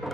戦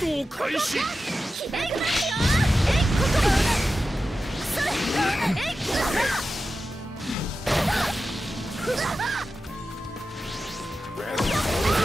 闘開始。左側よ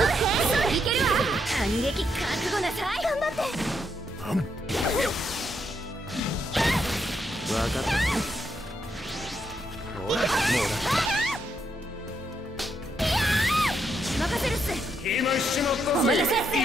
それえいけるわ反撃覚悟なさい頑張って分かったほらもう任せるっす今しまったお任せぜっすよ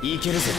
いけるぜ。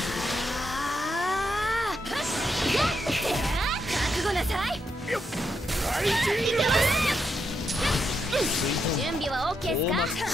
あーよし覚悟なさいライジング準備は OK 大っすか？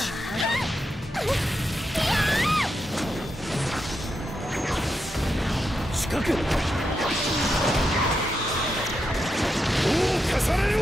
近くどう重ねよ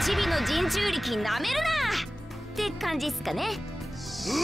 七尾の人中力なめるな！って感じっすかね。勝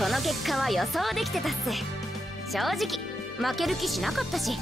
この結果は予想できてたっす。正直負ける気しなかったし。